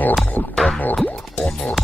Onur, onur, onur.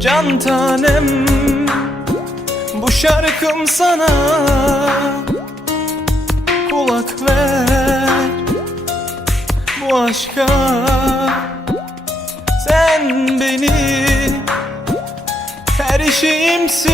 Can tanem şarkım sana. Kulak ver Bu aşka. Sen beni Her şeyimsin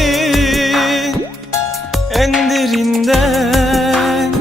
En derinden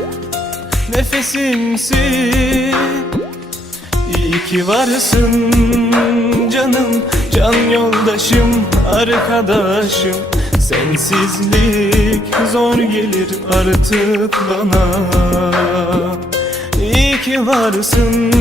Nefesimsin. İyi ki varsın canım Can yoldaşım, arkadaşım Sensizlik zor gelir artık bana. İyi ki varsın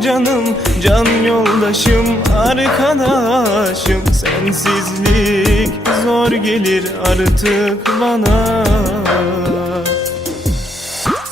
canım Can yoldaşım, arkadaşım. Sensizlik zor gelir artık bana.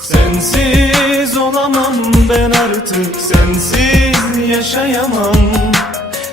Sensiz olamam ben artık Sensiz yaşayamam.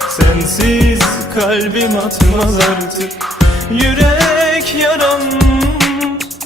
Sensiz kalbim atmaz artık Yürek yaram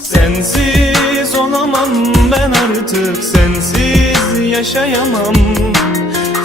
Sensiz olamam ben artık Sensiz yaşayamam.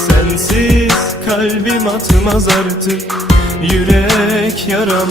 Sensiz kalbim atmaz artık Yürek yaram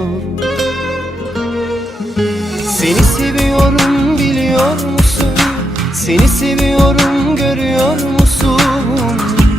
Seni seviyorum görüyor musun?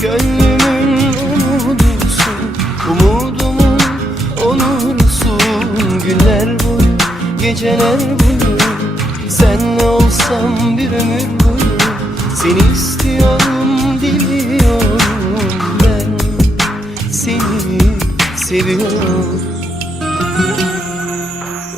Gönlümün umudusun Umudumun onursun Günler boyu geceler boyu Senle olsam bir ömür boyu Seni istiyorum diliyorum Ben. Seni seviyorum.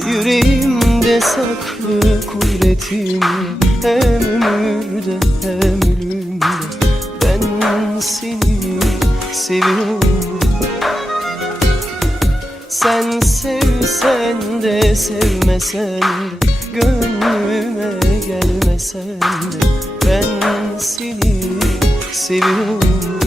Yüreğimde saklı kudretim Hem ömürde hem ölümde Ben seni seviyorum. Sen sevsen de sevmesen de Gönlüme gelmesen de. Ben seni seviyorum.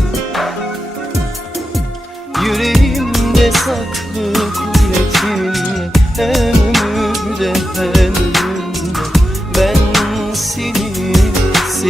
Yüreğimde saklı kudretinle Hem ömürde hem ölümde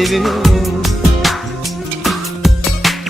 seviyorum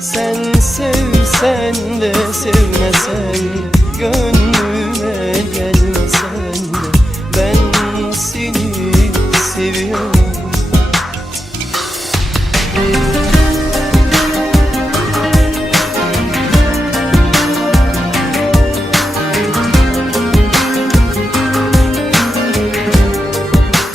Sen sevsen de sevmesen de Gönlüme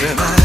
tonight.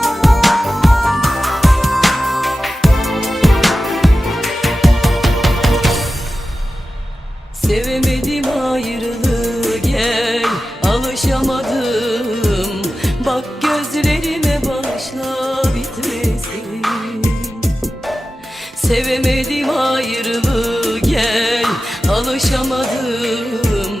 Alışamadım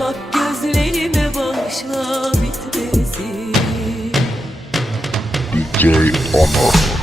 Bak gözlerime başla bitmesin DJ Onur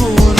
sicuro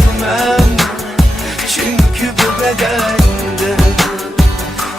Çünkü bu bedende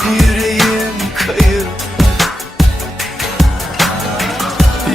Yüreğim kayıp.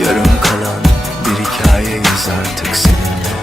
Yarım kalan bir hikayeyiz artık seninle.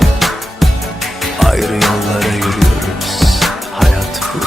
Ayrı yollara yürüyoruz. Hayat bu.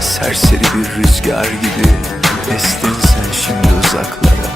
Serseri bir rüzgar gibi Estin sen şimdi uzaklara.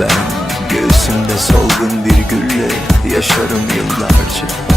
Ben göğsümde solgun bir gülle Yaşarım yıllarca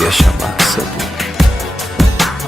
Yaşamaksa bu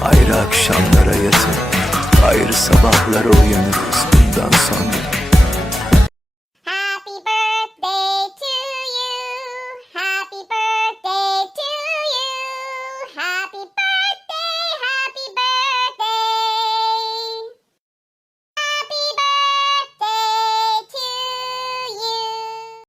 Ayrı akşamlara yatıp Ayrı sabahlara uyanırız bundan sonra